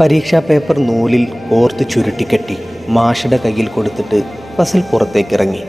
പരീക്ഷാ പേപ്പർ നൂലിൽ കോർത്ത് ചുരുട്ടിക്കെട്ടി മാഷയുടെ കയ്യിൽ കൊടുത്തിട്ട് ഫസൽ പുറത്തേക്കിറങ്ങി.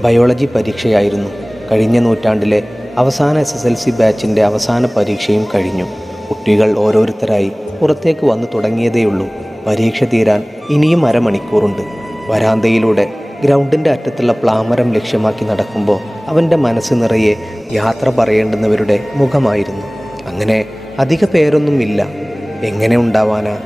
ബയോളജി പരീക്ഷയായിരുന്നു. കഴിഞ്ഞ നൂറ്റാണ്ടിലെ അവസാന എസ് എസ് എൽ സി ബാച്ചിന്റെ അവസാന പരീക്ഷയും കഴിഞ്ഞു. കുട്ടികൾ ഓരോരുത്തരായി പുറത്തേക്ക് വന്നു തുടങ്ങിയതേയുള്ളൂ. പരീക്ഷ തീരാൻ ഇനിയും അരമണിക്കൂറുണ്ട്. വരാന്തയിലൂടെ ഗ്രൗണ്ടിന്റെ അറ്റത്തുള്ള പ്ലാമരം ലക്ഷ്യമാക്കി നടക്കുമ്പോൾ അവന്റെ മനസ്സ് നിറയെ യാത്ര പറയേണ്ടുന്നവരുടെ മുഖമായിരുന്നു. അങ്ങനെ അധിക പേരൊന്നുമില്ല. എങ്ങനെ ഉണ്ടാവാനാ?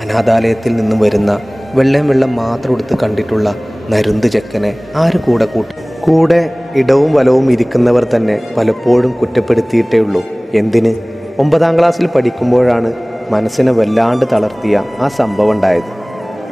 അനാഥാലയത്തിൽ നിന്നും വരുന്ന വെള്ളം വെള്ളം മാത്രം എടുത്ത് കണ്ടിട്ടുള്ള നരുന്ത് ചെക്കനെ ആര് കൂടെ കൂട്ടി? കൂടെ ഇടവും വലവും ഇരിക്കുന്നവർ തന്നെ പലപ്പോഴും കുറ്റപ്പെടുത്തിയിട്ടേ ഉള്ളൂ. എന്തിന്? ഒമ്പതാം ക്ലാസ്സിൽ പഠിക്കുമ്പോഴാണ് മനസ്സിനെ വല്ലാണ്ട് തളർത്തിയ ആ സംഭവം ഉണ്ടായത്.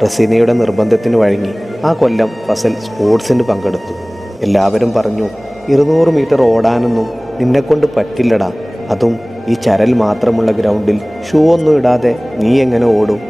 റസീനയുടെ നിർബന്ധത്തിന് വഴങ്ങി ആ കൊല്ലം ഫസൽ സ്പോർട്സിന് പങ്കെടുത്തു. എല്ലാവരും പറഞ്ഞു ഇരുന്നൂറ് മീറ്റർ ഓടാനൊന്നും നിന്നെക്കൊണ്ട് പറ്റില്ലടാ. അതും ഈ ചരൽ മാത്രമുള്ള ഗ്രൗണ്ടിൽ ഷൂ ഒന്നും ഇടാതെ നീ എങ്ങനെ ഓടും?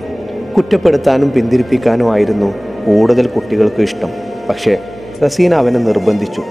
കുറ്റപ്പെടുത്താനും പിന്തിരിപ്പിക്കാനും ആയിരുന്നു കൂടുതൽ കുട്ടികൾക്ക് ഇഷ്ടം. പക്ഷേ റസീന അവനെ നിർബന്ധിച്ചു.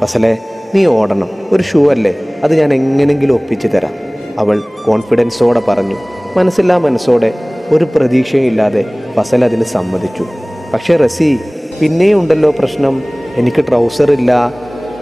ഫസലെ നീ ഓടണം. ഒരു ഷൂ അല്ലേ? അത് ഞാൻ എങ്ങനെങ്കിലും ഒപ്പിച്ചു തരാം. അവൾ കോൺഫിഡൻസോടെ പറഞ്ഞു. മനസ്സില്ലാ മനസ്സോടെ ഒരു പ്രതീക്ഷയും ഇല്ലാതെ ഫസൽ അതിന് സമ്മതിച്ചു. പക്ഷേ റസി പിന്നെയും ഉണ്ടല്ലോ പ്രശ്നം. എനിക്ക് ട്രൗസർ ഇല്ല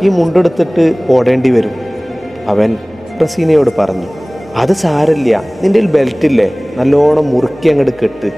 ഈ മുണ്ടെടുത്തിട്ട് ഓടേണ്ടി വരും. അവൻ റസീനയോട് പറഞ്ഞു അത് സാരല്ല നിന്റെ ബെൽറ്റ് ഇല്ലേ നല്ലോണം മുറുക്കി അങ്ങോട്ട് കെട്ട്.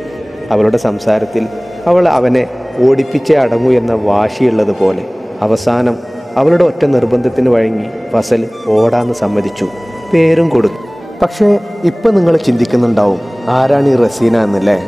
അവളുടെ സംസാരത്തിൽ അവൾ അവനെ ഓടിപ്പിച്ചേ അടങ്ങൂ എന്ന വാശിയുള്ളതുപോലെ അവസാനം അവളുടെ ഒറ്റ നിർബന്ധത്തിന് വഴങ്ങി ഫസൽ ഓടാന്ന് സമ്മതിച്ചു. പേരും കൊടുത്തു. പക്ഷേ ഇപ്പം നിങ്ങൾ ചിന്തിക്കുന്നുണ്ടാവും ആരാണ് ഈ റസീന എന്നല്ലേ?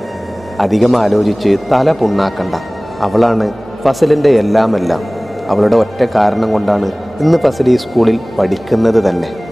അധികം ആലോചിച്ച് തല പുണ്ണാക്കണ്ട. അവളാണ് ഫസലിന്റെ എല്ലാമെല്ലാം. അവളുടെ ഒറ്റ കാരണം കൊണ്ടാണ് ഇന്ന് ഫസൽ ഈ സ്കൂളിൽ പഠിക്കുന്നത് തന്നെ.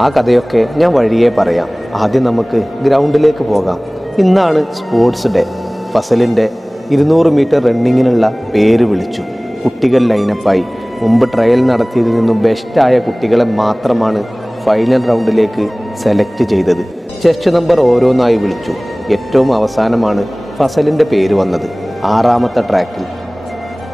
ആ കഥയൊക്കെ ഞാൻ വഴിയെ പറയാം. ആദ്യം നമുക്ക് ഗ്രൗണ്ടിലേക്ക് പോകാം. ഇന്നാണ് സ്പോർട്സ് ഡേ. ഫസലിന്റെ ഇരുന്നൂറ് മീറ്റർ റണ്ണിങ്ങിനുള്ള പേര് വിളിച്ചു. കുട്ടികൾ ലൈനപ്പായി. മുമ്പ് ട്രയൽ നടത്തിയതിൽ നിന്നും ബെസ്റ്റായ കുട്ടികളെ മാത്രമാണ് ഫൈനൽ റൗണ്ടിലേക്ക് സെലക്ട് ചെയ്തത്. ചെസ്റ്റ് നമ്പർ ഓരോന്നായി വിളിച്ചു. ഏറ്റവും അവസാനമാണ് ഫസലിന്റെ പേര് വന്നത്. ആറാമത്തെ ട്രാക്കിൽ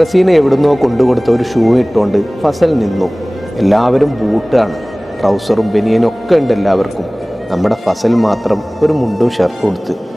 റസീന എവിടുന്നോ കൊണ്ടുകൊടുത്ത ഒരു ഷൂ ഇട്ടുകൊണ്ട് ഫസൽ നിന്നു. എല്ലാവരും ബൂട്ടാണ് ട്രൗസറും ബനിയനും ഒക്കെ ഉണ്ട് എല്ലാവർക്കും. നമ്മുടെ ഫസൽ മാത്രം ഒരു മുണ്ടും ഷർട്ടും കൊടുത്ത്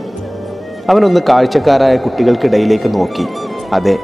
അവനൊന്ന് കാഴ്ചക്കാരായ കുട്ടികൾക്കിടയിലേക്ക് നോക്കി. അതെ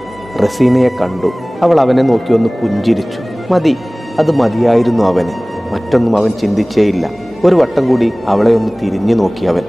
റസീനയെ കണ്ടു. അവൾ അവനെ നോക്കി ഒന്ന് പുഞ്ചിരിച്ചു. മതി അത് മതിയായിരുന്നു അവന്. മറ്റൊന്നും അവൻ ചിന്തിച്ചേയില്ല. ഒരു വട്ടം കൂടി അവളെ ഒന്ന് തിരിഞ്ഞു നോക്കി അവൻ.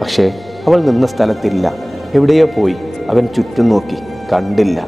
പക്ഷേ അവൾ നിന്ന സ്ഥലത്തില്ല. എവിടെയോ പോയി. അവൻ ചുറ്റും നോക്കി. കണ്ടില്ല.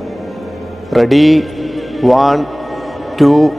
റെഡി. വൺ ടു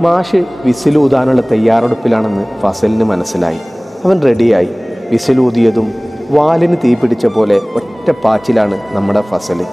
മാഷ് വിസിലൂതാനുള്ള തയ്യാറെടുപ്പിലാണെന്ന് ഫസലിന് മനസ്സിലായി. അവൻ റെഡിയായി. വിസിലൂതിയതും വാലിന് തീ പിടിച്ച പോലെ ഒറ്റ പാച്ചിലാണ് നമ്മുടെ ഫസൽ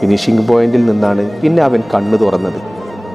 ഫിനിഷിംഗ് പോയിന്റിൽ നിന്നാണ് പിന്നെ അവൻ കണ്ണു തുറന്നത്.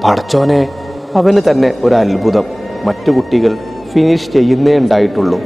പടച്ചോനെ അവന് തന്നെ ഒരു അത്ഭുതം. മറ്റു കുട്ടികൾ ഫിനിഷ് ചെയ്യുന്നേ ഉണ്ടായിട്ടുള്ളൂ.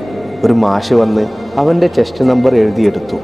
ഒരു മാഷ് വന്ന് അവന്റെ ചെസ്റ്റ് നമ്പർ എഴുതിയെടുത്തു.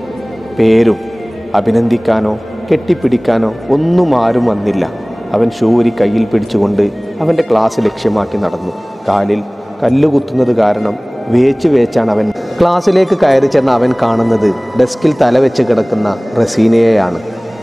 പേരും അഭിനന്ദിക്കാനോ കെട്ടിപ്പിടിക്കാനോ ഒന്നും ആരും വന്നില്ല. അവൻ ഷൂരി കയ്യിൽ പിടിച്ചുകൊണ്ട് അവന്റെ ക്ലാസ് ലക്ഷ്യമാക്കി നടന്നു. കാലിൽ കല്ലുകുത്തുന്നത് കാരണം വേച്ച് വേച്ചാണ് അവൻ. ക്ലാസ്സിലേക്ക് കയറി ചെന്ന അവൻ കാണുന്നത് ഡെസ്കിൽ തലവെച്ച് കിടക്കുന്ന റസീനയെയാണ്.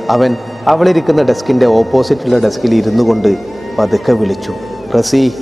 അവൻ അവളിരിക്കുന്ന ഡെസ്കിന്റെ ഓപ്പോസിറ്റുള്ള ഡെസ്കിൽ ഇരുന്നു കൊണ്ട് പതുക്കെ വിളിച്ചു. റസി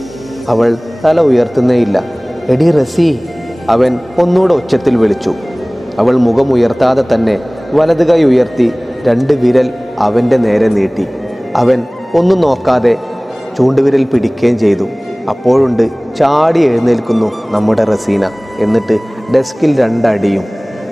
അവൾ തല ഉയർത്തുന്നേയില്ല എടി റസി. അവൻ ഒന്നുകൂടെ ഉച്ചത്തിൽ വിളിച്ചു. അവൾ മുഖം ഉയർത്താതെ തന്നെ വലത് കൈ ഉയർത്തി രണ്ട് വിരൽ അവന്റെ നേരെ നീട്ടി. അവൻ ഒന്നും നോക്കാതെ ചൂണ്ടുവിരൽ പിടിക്കുകയും ചെയ്തു. അപ്പോഴുണ്ട് ചാടി എഴുന്നേൽക്കുന്നു നമ്മുടെ റസീന. എന്നിട്ട് ഡെസ്കിൽ രണ്ടടിയും.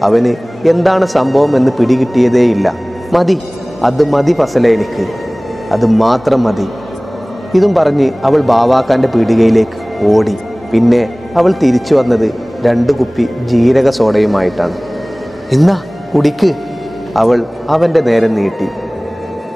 അവന് എന്താണ് സംഭവം എന്ന് പിടികിട്ടിയതേയില്ല. മതി അത് മതി ഫസല എനിക്ക്. അത് മാത്രം മതി. ഇതും പറഞ്ഞ് അവൾ ബാവാക്കാന്റെ പീടികയിലേക്ക് ഓടി. പിന്നെ അവൾ തിരിച്ചു വന്നത് രണ്ട് കുപ്പി ജീരക സോഡയുമായിട്ടാണ്. എന്നാ കുടിക്ക്. അവൾ അവന്റെ നേരം നീട്ടി.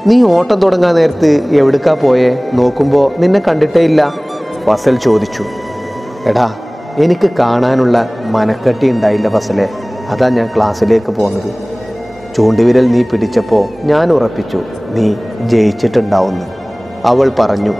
നീ ഓട്ടം തുടങ്ങാൻ നേരത്ത് എവിടുക്കാ പോയേ? നോക്കുമ്പോൾ നിന്നെ കണ്ടിട്ടേ ഇല്ല. ഫസൽ ചോദിച്ചു. എടാ എനിക്ക് കാണാനുള്ള മനക്കെട്ടി ഉണ്ടായില്ല ഫസലെ. അതാ ഞാൻ ക്ലാസ്സിലേക്ക് പോകുന്നത് ചൂണ്ടുവിരൽ നീ പിടിച്ചപ്പോൾ ഞാൻ ഉറപ്പിച്ചു നീ ജയിച്ചിട്ടുണ്ടാവുന്നു. അവൾ പറഞ്ഞു.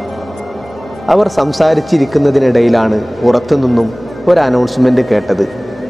അവർ സംസാരിച്ചിരിക്കുന്നതിനിടയിലാണ് പുറത്തുനിന്നും ഒരു അനൗൺസ്മെന്റ് കേട്ടത്.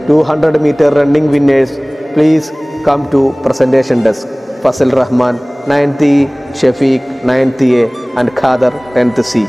Two hundred metre running winners please come to presentation desk Fazal Rahman ninth E Shafeeq ninth A and Khader tenth C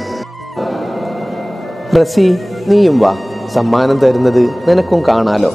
Razi നീയും വാ. സമ്മാനം തരുന്നത് നിനക്കും കാണാലോ.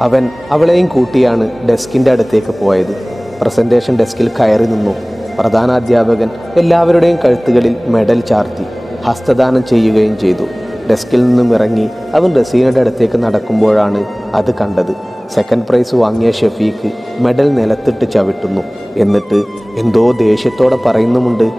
അവൻ അവളെയും കൂട്ടിയാണ് ഡെസ്കിന്റെ അടുത്തേക്ക് പോയത്. പ്രസന്റേഷൻ ഡെസ്കിൽ കയറി നിന്നു. പ്രധാനാധ്യാപകൻ എല്ലാവരുടെയും കഴുത്തുകളിൽ മെഡൽ ചാർത്തി ഹസ്തദാനം ചെയ്യുകയും ചെയ്തു. ഡെസ്കിൽ നിന്നും ഇറങ്ങി അവൻ റസീനയുടെ അടുത്തേക്ക് നടക്കുമ്പോഴാണ് അത് കണ്ടത്. സെക്കൻഡ് പ്രൈസ് വാങ്ങിയ ഷഫീഖ് മെഡൽ നിലത്തിട്ട് ചവിട്ടുന്നു. എന്നിട്ട് എന്തോ ദേഷ്യത്തോടെ പറയുന്നുമുണ്ട്.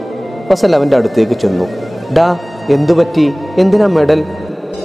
ഫസൽ അവന്റെ അടുത്തേക്ക് ചെന്നു. ഡാ എന്തു പറ്റി? എന്തിനാ മെഡൽ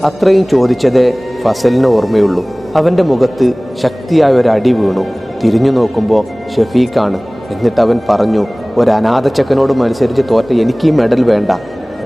അത്രയും ചോദിച്ചതേ ഫസലിന് ഓർമ്മയുള്ളൂ. അവന്റെ മുഖത്ത് ശക്തിയായ ഒരു അടി വീണു. തിരിഞ്ഞു നോക്കുമ്പോൾ ഷഫീഖാണ്. എന്നിട്ട് അവൻ പറഞ്ഞു ഒരു അനാഥച്ചക്കനോട് മത്സരിച്ച് തോറ്റ എനിക്ക് ഈ മെഡൽ വേണ്ട.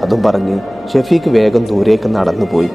അതും പറഞ്ഞ് ഷഫീഖ് വേഗം ദൂരേക്ക് നടന്നുപോയി.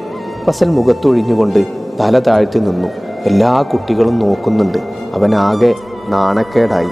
ഫസൽ മുഖത്തൊഴിഞ്ഞുകൊണ്ട് തല താഴ്ത്തി നിന്നു. എല്ലാ കുട്ടികളും നോക്കുന്നുണ്ട്. അവനാകെ നാണക്കേടായി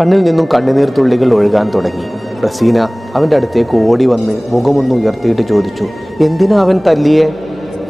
കണ്ണിൽ നിന്നും കണ്ണുനീർ തുള്ളികൾ ഒഴുകാൻ തുടങ്ങി. റസീന അവന്റെ അടുത്തേക്ക് ഓടി വന്ന് മുഖമൊന്ന് ഉയർത്തിയിട്ട് ചോദിച്ചു എന്തിനാ അവൻ തല്ലിയെ?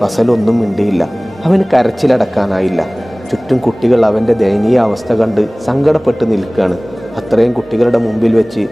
ഫസൽ ഒന്നും മിണ്ടിയില്ല. അവന് കരച്ചിലടക്കാനായില്ല. ചുറ്റും കുട്ടികൾ അവന്റെ ദയനീയ അവസ്ഥ കണ്ട് സങ്കടപ്പെട്ട് നിൽക്കുകയാണ്. അത്രയും കുട്ടികളുടെ മുമ്പിൽ വെച്ച്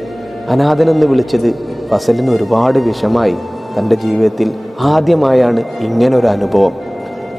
അനാഥനെന്ന് വിളിച്ചത് ഫസലിന് ഒരുപാട് വിഷമായി. തന്റെ ജീവിതത്തിൽ ആദ്യമായാണ് ഇങ്ങനൊരു അനുഭവം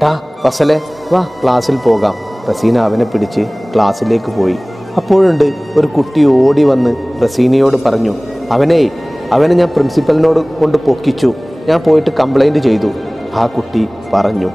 ടാ ഫസലെ വാ ക്ലാസ്സിൽ പോകാം. റസീന അവനെ പിടിച്ച് ക്ലാസ്സിലേക്ക് പോയി. അപ്പോഴുണ്ട് ഒരു കുട്ടി ഓടി വന്ന് റസീനയോട് പറഞ്ഞു അവനെ അവനെ ഞാൻ പ്രിൻസിപ്പലിനോട് കൊണ്ട് പൊക്കിച്ചു. ഞാൻ പോയിട്ട് കംപ്ലൈന്റ് ചെയ്തു. ആ കുട്ടി പറഞ്ഞു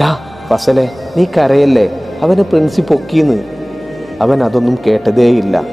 ടാ ഫസലെ നീ കരയല്ലേ? അവന് പ്രിൻസി പൊക്കിന്ന്. അവൻ അതൊന്നും കേട്ടതേയില്ല.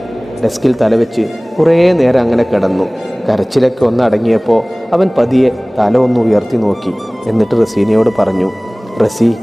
ഡെസ്കിൽ തലവെച്ച് കുറേ നേരം അങ്ങനെ കിടന്നു. കരച്ചിലൊക്കെ ഒന്ന് അടങ്ങിയപ്പോൾ അവൻ പതിയെ തല ഒന്ന് ഉയർത്തി നോക്കി. എന്നിട്ട് റസീനയോട് പറഞ്ഞു റസി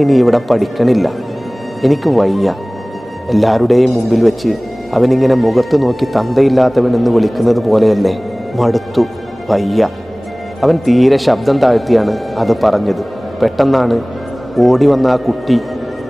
ഇനി ഇവിടെ പഠിക്കണില്ല. എനിക്ക് വയ്യ. എല്ലാവരുടെയും മുമ്പിൽ വെച്ച് അവനിങ്ങനെ മുഖത്ത് നോക്കി തന്തയില്ലാത്തവനെന്ന് വിളിക്കുന്നത് പോലെയല്ലേ? മടുത്തു. വയ്യ. അവൻ തീരെ ശബ്ദം താഴ്ത്തിയാണ് അത് പറഞ്ഞത്. പെട്ടെന്നാണ് ഓടി വന്ന ആ കുട്ടി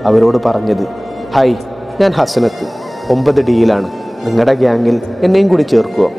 അവരോട് പറഞ്ഞത്. ഹായ് ഞാൻ ഹസനത്ത്. ഒമ്പത് ഡിയിലാണ്. നിങ്ങളുടെ ഗ്യാങ്ങിൽ എന്നെയും കൂടി ചേർക്കുമോ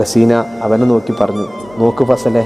റസീന അവനെ നോക്കി പറഞ്ഞു. നോക്ക് ഫസലെ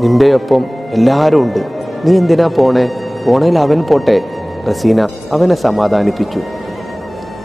നിന്റെയൊപ്പം എല്ലാവരും ഉണ്ട്. നീ എന്തിനാ പോണേ? പോണേൽ അവൻ പോട്ടെ. റസീന അവനെ സമാധാനിപ്പിച്ചു.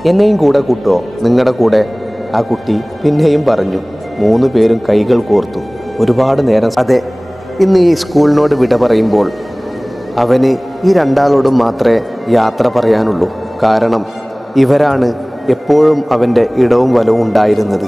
എന്നെയും കൂടെ കൂട്ടോ? നിങ്ങളുടെ കൂടെ. ആ കുട്ടി പിന്നെയും പറഞ്ഞു. മൂന്ന് പേരും കൈകൾ കോർത്തു. ഒരുപാട് നേരം അതെ ഇന്ന് ഈ സ്കൂളിനോട് വിട പറയുമ്പോൾ അവന് ഈ രണ്ടാളോടും മാത്രമേ യാത്ര പറയാനുള്ളൂ. കാരണം ഇവരാണ് എപ്പോഴും അവന്റെ ഇടവും വലവും ഉണ്ടായിരുന്നത്.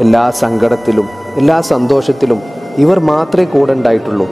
എല്ലാ സങ്കടത്തിലും എല്ലാ സന്തോഷത്തിലും ഇവർ മാത്രമേ കൂടെ ഉണ്ടായിട്ടുള്ളൂ.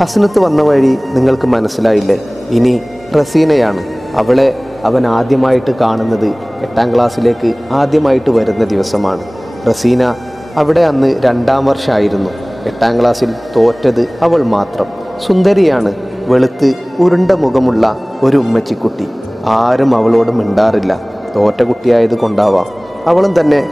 ഹസനത്ത് വന്ന വഴി നിങ്ങൾക്ക് മനസ്സിലായില്ലേ? ഇനി റസീനയാണ് അവളെ അവൻ ആദ്യമായിട്ട് കാണുന്നത് എട്ടാം ക്ലാസ്സിലേക്ക് ആദ്യമായിട്ട് വരുന്ന ദിവസമാണ്. റസീന അവിടെ അന്ന് രണ്ടാം വർഷമായിരുന്നു എട്ടാം ക്ലാസ്സിൽ തോറ്റത് അവൾ മാത്രം. സുന്ദരിയാണ് വെളുത്ത് ഉരുണ്ട മുഖമുള്ള ഒരു ഉമ്മച്ചിക്കുട്ടി. ആരും അവളോട് മിണ്ടാറില്ല. തോറ്റ കുട്ടിയായത് കൊണ്ടാവാം. അവളും തന്നെ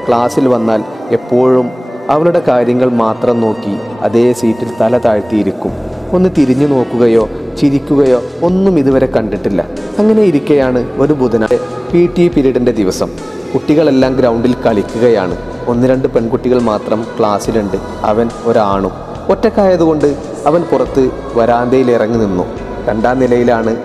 ക്ലാസ്സിൽ വന്നാൽ എപ്പോഴും അവളുടെ കാര്യങ്ങൾ മാത്രം നോക്കി അതേ സീറ്റിൽ തല താഴ്ത്തിയിരിക്കും. ഒന്ന് തിരിഞ്ഞു നോക്കുകയോ ചിരിക്കുകയോ ഒന്നും ഇതുവരെ കണ്ടിട്ടില്ല. അങ്ങനെ ഇരിക്കെയാണ് ഒരു ബുധനാഴ്ച പി ടി പീരീഡിന്റെ ദിവസം. കുട്ടികളെല്ലാം ഗ്രൗണ്ടിൽ കളിക്കുകയാണ്. ഒന്ന് രണ്ട് പെൺകുട്ടികൾ മാത്രം ക്ലാസ്സിലുണ്ട്. അവൻ ഒരാണും. ഒറ്റക്കായതുകൊണ്ട് അവൻ പുറത്ത് വരാന്തയിൽ ഇറങ്ങി നിന്നു. രണ്ടാം നിലയിലാണ്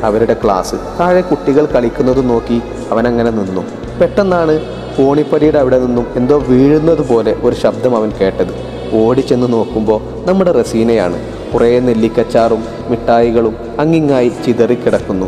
അവരുടെ ക്ലാസ്. താഴെ കുട്ടികൾ കളിക്കുന്നത് നോക്കി അവൻ അങ്ങനെ നിന്നു. പെട്ടെന്നാണ് കോണിപ്പടിയുടെ അവിടെ നിന്നും എന്തോ വീഴുന്നത് പോലെ ഒരു ശബ്ദം അവൻ കേട്ടത്. ഓടിച്ചെന്ന് നോക്കുമ്പോൾ നമ്മുടെ റസീനയാണ്. കുറേ നെല്ലിക്കച്ചാറും മിഠായികളും അങ്ങിങ്ങായി ചിതറിക്കിടക്കുന്നു.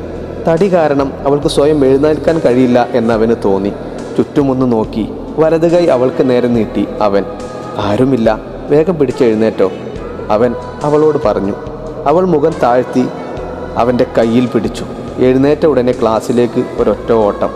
തടി കാരണം അവൾക്ക് സ്വയം എഴുന്നേൽക്കാൻ കഴിയില്ല എന്നവന് തോന്നി. ചുറ്റുമൊന്ന് നോക്കി വലത് കൈ അവൾക്ക് നേരെ നീട്ടി അവൻ ആരുമില്ല വേഗം പിടിച്ചെഴുന്നേറ്റോ അവൻ അവളോട് പറഞ്ഞു. അവൾ മുഖം താഴ്ത്തി അവന്റെ കയ്യിൽ പിടിച്ചു. എഴുന്നേറ്റ ഉടനെ ക്ലാസ്സിലേക്ക് ഒരൊറ്റ ഓട്ടം.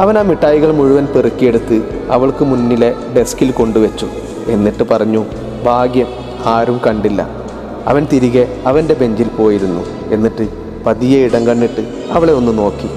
അവൻ ആ മിഠായികൾ മുഴുവൻ പെറുക്കിയെടുത്ത് അവൾക്ക് മുന്നിലെ ഡെസ്കിൽ കൊണ്ടുവച്ചു. എന്നിട്ട് പറഞ്ഞു ഭാഗ്യം ആരും കണ്ടില്ല. അവൻ തിരികെ അവന്റെ ബെഞ്ചിൽ പോയിരുന്നു. എന്നിട്ട് പതിയെ ഇടം കണ്ടിട്ട് അവളെ ഒന്ന് നോക്കി.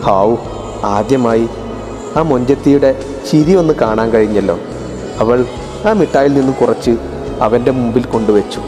ഹാവു ആദ്യമായി ആ മൊഞ്ചത്തിയുടെ ചിരി ഒന്ന് കാണാൻ കഴിഞ്ഞല്ലോ. അവൾ ആ മിഠായിൽ നിന്ന് കുറച്ച് അവന്റെ മുമ്പിൽ കൊണ്ടുവച്ചു.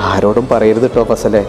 ആരോടും പറയരുത് കേട്ടോ ഫസലെ.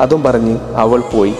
അതും പറഞ്ഞ് അവൾ പോയി.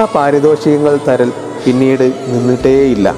ആ പാരിതോഷികങ്ങൾ തരൽ പിന്നീട് നിന്നിട്ടേയില്ല.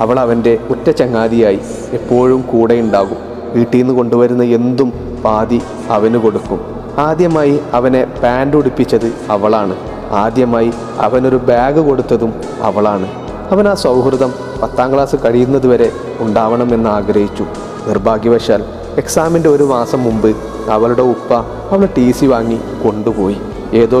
അവൾ അവന്റെ ഉറ്റ ചങ്ങാതിയായി എപ്പോഴും കൂടെ ഉണ്ടാകും. വീട്ടിൽ നിന്ന് കൊണ്ടുവരുന്ന എന്തും പാതി അവന് കൊടുക്കും. ആദ്യമായി അവനെ പാന്റ് ഉടുപ്പിച്ചത് അവളാണ്. ആദ്യമായി അവനൊരു ബാഗ് കൊടുത്തതും അവളാണ്. അവൻ ആ സൗഹൃദം പത്താം ക്ലാസ് കഴിയുന്നതുവരെ ഉണ്ടാവണമെന്ന് ആഗ്രഹിച്ചു. നിർഭാഗ്യവശാൽ എക്സാമിന്റെ ഒരു മാസം മുമ്പ് അവളുടെ ഉപ്പ അവൾ ടി സി വാങ്ങി കൊണ്ടുപോയി. ഏതോ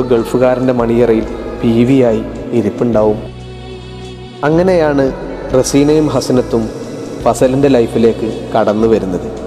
ഗൾഫുകാരന്റെ മണിയറയിൽ പി വി ആയി ഇരിപ്പുണ്ടാവും. അങ്ങനെയാണ് റസീനയും ഹസനത്തും ഫസലിന്റെ ലൈഫിലേക്ക് കടന്നു വരുന്നത്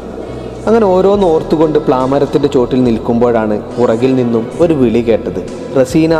അങ്ങനെ ഓരോന്ന് ഓർത്തുകൊണ്ട് പ്ലാമരത്തിന്റെ ചോട്ടിൽ നിൽക്കുമ്പോഴാണ് പുറകിൽ നിന്നും ഒരു വിളി കേട്ടത്. റസീന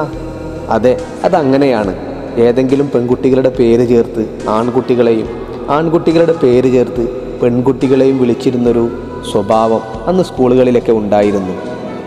അതെ അതങ്ങനെയാണ്. ഏതെങ്കിലും പെൺകുട്ടികളുടെ പേര് ചേർത്ത് ആൺകുട്ടികളെയും ആൺകുട്ടികളുടെ പേര് ചേർത്ത് പെൺകുട്ടികളെയും വിളിച്ചിരുന്നൊരു സ്വഭാവം അന്ന് സ്കൂളുകളിലൊക്കെ ഉണ്ടായിരുന്നു.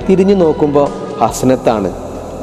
തിരിഞ്ഞു നോക്കുമ്പോൾ ഹസനത്താണ്.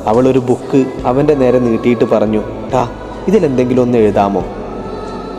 അവളൊരു ബുക്ക് അവന്റെ നേരെ നീട്ടിയിട്ട് പറഞ്ഞു ടാ ഇതിലെന്തെങ്കിലും ഒന്ന് എഴുതാമോ?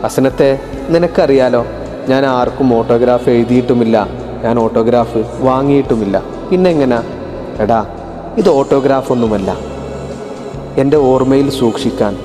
ഹസനത്തെ നിനക്കറിയാലോ ഞാൻ ആർക്കും ഓട്ടോഗ്രാഫ് എഴുതിയിട്ടുമില്ല. ഞാൻ ഓട്ടോഗ്രാഫ് വാങ്ങിയിട്ടുമില്ല. പിന്നെ എങ്ങനാ എടാ ഇത് ഓട്ടോഗ്രാഫ് ഒന്നുമല്ല. എന്റെ ഓർമ്മയിൽ സൂക്ഷിക്കാൻ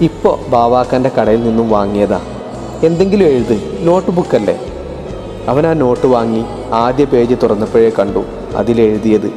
ഇപ്പോൾ ബാവാക്കന്റെ കടയിൽ നിന്നും വാങ്ങിയതാ. എന്തെങ്കിലും എഴുത് നോട്ട് ബുക്കല്ലേ അവൻ ആ നോട്ട് വാങ്ങി ആദ്യ പേജ് തുറന്നപ്പോഴേ കണ്ടു. അതിലെഴുതിയത്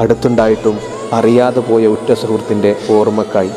അടുത്തുണ്ടായിട്ടും അറിയാതെ പോയ ഉറ്റ സുഹൃത്തിന്റെ ഓർമ്മക്കായി.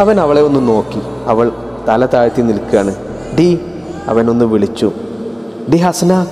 അവൻ അവളെ ഒന്ന് നോക്കി. അവൾ തല താഴ്ത്തി നിൽക്കുകയാണ്. ഡി അവനൊന്ന് വിളിച്ചു. ഡി ഹസന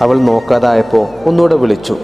അവൾ നോക്കാതായപ്പോൾ ഒന്നുകൂടെ വിളിച്ചു.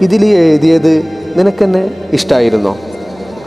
ഇതിൽ എഴുതിയത് നിനക്കെന്നെ ഇഷ്ടമായിരുന്നോ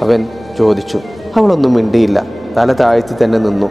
അവൻ ചോദിച്ചു. അവളൊന്നും മിണ്ടിയില്ല. തല താഴ്ത്തി തന്നെ നിന്നു.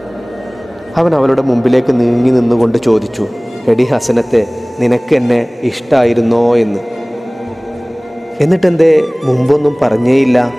അവൻ അവളുടെ മുമ്പിലേക്ക് നീങ്ങി നിന്നുകൊണ്ട് ചോദിച്ചു. എടി ഹസനത്തെ നിനക്ക് എന്നെ ഇഷ്ടമായിരുന്നോ എന്ന്? എന്നിട്ടെന്തേ? മുമ്പൊന്നും പറഞ്ഞേയില്ല.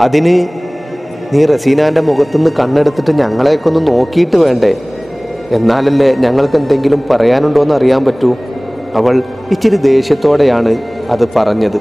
അതിന് നീ റസീനാന്റെ മുഖത്തുനിന്ന് കണ്ണെടുത്തിട്ട് ഞങ്ങളെയൊക്കെ ഒന്ന് നോക്കിയിട്ട് വേണ്ടേ? എന്നാലല്ലേ ഞങ്ങൾക്ക് എന്തെങ്കിലും പറയാനുണ്ടോ എന്ന് അറിയാൻ പറ്റൂ? അവൾ ഇച്ചിരി ദേഷ്യത്തോടെയാണ് അത് പറഞ്ഞത്.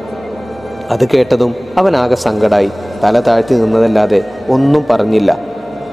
അത് കേട്ടതും അവൻ ആകെ സങ്കടായി. തല താഴ്ത്തി നിന്നതല്ലാതെ ഒന്നും പറഞ്ഞില്ല.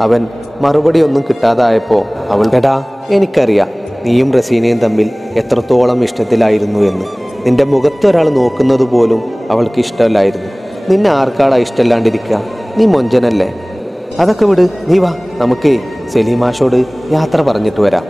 അവൻ മറുപടി ഒന്നും കിട്ടാതായപ്പോൾ അവൾ എടാ എനിക്കറിയാം. നീയും റസീനയും തമ്മിൽ എത്രത്തോളം ഇഷ്ടത്തിലായിരുന്നു എന്ന്. നിന്റെ മുഖത്തൊരാൾ നോക്കുന്നത് പോലും അവൾക്ക് ഇഷ്ടമല്ലായിരുന്നു. നിന്നെ ആർക്കാടാ ഇഷ്ടമല്ലാണ്ടിരിക്കുക? നീ മൊഞ്ചനല്ലേ? അതൊക്കെ വിട്. നീ വാ. നമുക്കേ സലീമാഷോട് യാത്ര പറഞ്ഞിട്ട് വരാം.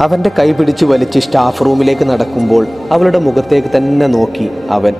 അവന്റെ കൈ പിടിച്ച് വലിച്ച് സ്റ്റാഫ് റൂമിലേക്ക് നടക്കുമ്പോൾ അവളുടെ മുഖത്തേക്ക് തന്നെ നോക്കി അവൻ.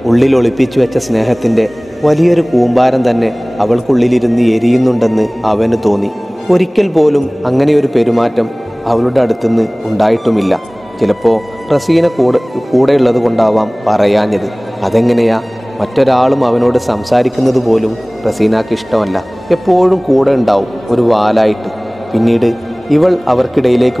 ഉള്ളിൽ ഒളിപ്പിച്ചു വെച്ച സ്നേഹത്തിന്റെ വലിയൊരു കൂമ്പാരം തന്നെ അവൾക്കുള്ളിലിരുന്ന് എരിയുന്നുണ്ടെന്ന് അവന് തോന്നി. ഒരിക്കൽ പോലും അങ്ങനെയൊരു പെരുമാറ്റം അവളുടെ അടുത്തുനിന്ന് ഉണ്ടായിട്ടുമില്ല. ചിലപ്പോൾ റസീന കൂടെ കൂടെയുള്ളത് കൊണ്ടാവാം പറയാഞ്ഞത്. അതെങ്ങനെയാ? മറ്റൊരാളും അവനോട് സംസാരിക്കുന്നത് പോലും റസീനാക്ക് ഇഷ്ടമല്ല. എപ്പോഴും കൂടെ ഉണ്ടാവും ഒരു വാലായിട്ട്. പിന്നീട് ഇവൾ അവർക്കിടയിലേക്ക്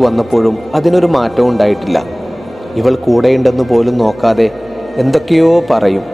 വന്നപ്പോഴും അതിനൊരു മാറ്റവും ഉണ്ടായിട്ടില്ല. ഇവൾ കൂടെയുണ്ടെന്ന് പോലും നോക്കാതെ എന്തൊക്കെയോ പറയും.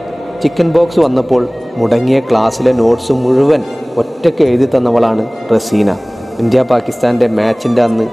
ചിക്കൻ ബോക്സ് വന്നപ്പോൾ മുടങ്ങിയ ക്ലാസ്സിലെ നോട്ട്സ് മുഴുവൻ ഒറ്റയ്ക്ക് എഴുതി തന്നവളാണ് റസീന. ഇന്ത്യ പാകിസ്ഥാന്റെ മാച്ചിന്റെ അന്ന്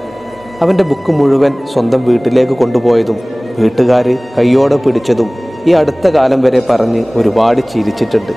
അവന്റെ ബുക്ക് മുഴുവൻ സ്വന്തം വീട്ടിലേക്ക് കൊണ്ടുപോയതും വീട്ടുകാർ കയ്യോടെ പിടിച്ചതും ഈ അടുത്ത കാലം വരെ പറഞ്ഞ് ഒരുപാട് ചിരിച്ചിട്ടുണ്ട്.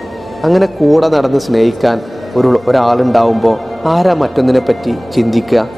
അങ്ങനെ കൂടെ നടന്ന് സ്നേഹിക്കാൻ ഒരു ഒരാളുണ്ടാവുമ്പോൾ ആരാ മറ്റൊന്നിനെ പറ്റി ചിന്തിക്കുക?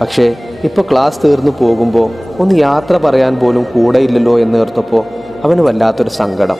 പക്ഷേ ഇപ്പോൾ ക്ലാസ് തീർന്നു പോകുമ്പോൾ ഒന്ന് യാത്ര പറയാൻ പോലും കൂടെ ഇല്ലല്ലോ എന്ന് ഓർത്തപ്പോൾ അവന് വല്ലാത്തൊരു സങ്കടം.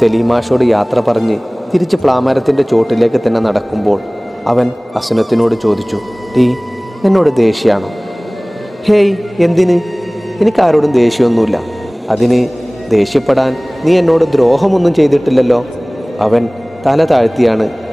സലീമാഷോട് യാത്ര പറഞ്ഞ് തിരിച്ച് പ്ലാമരത്തിന്റെ ചോട്ടിലേക്ക് തന്നെ നടക്കുമ്പോൾ അവൻ അസുനത്തിനോട് ചോദിച്ചു ടീ എന്നോട് ദേഷ്യമാണോ ഹേയ് എന്തിന്? എനിക്ക് ആരോടും ദേഷ്യമൊന്നുമില്ല. അതിന് ദേഷ്യപ്പെടാൻ നീ എന്നോട് ദ്രോഹമൊന്നും ചെയ്തിട്ടില്ലല്ലോ. അവൻ തല താഴ്ത്തിയാണ്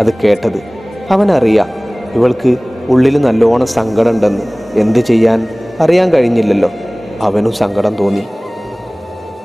അത് കേട്ടത്. അവനറിയാം ഇവൾക്ക് ഉള്ളിൽ നല്ലോണം സങ്കടം ഉണ്ടെന്ന് എന്ത് ചെയ്യാൻ? അറിയാൻ കഴിഞ്ഞില്ലല്ലോ. അവനും സങ്കടം തോന്നി.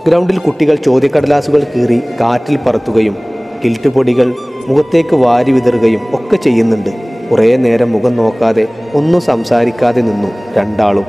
ഗ്രൗണ്ടിൽ കുട്ടികൾ ചോദ്യക്കടലാസുകൾ കീറി കാറ്റിൽ പറത്തുകയും കിൽറ്റ് പൊടികൾ മുഖത്തേക്ക് വാരി വിതറുകയും ഒക്കെ ചെയ്യുന്നുണ്ട്. കുറേ നേരം മുഖം നോക്കാതെ ഒന്നും സംസാരിക്കാതെ നിന്നു രണ്ടാളും.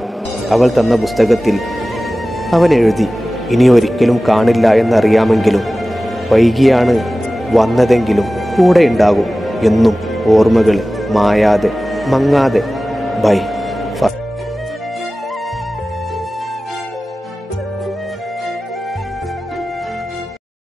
അവൾ തന്ന പുസ്തകത്തിൽ അവൻ എഴുതി ഇനി ഒരിക്കലും കാണില്ല എന്നറിയാമെങ്കിലും വൈകിയാണ് വന്നതെങ്കിലും കൂടെ ഉണ്ടാകും എന്നും ഓർമ്മകൾ മായാതെ മങ്ങാതെ ബൈ.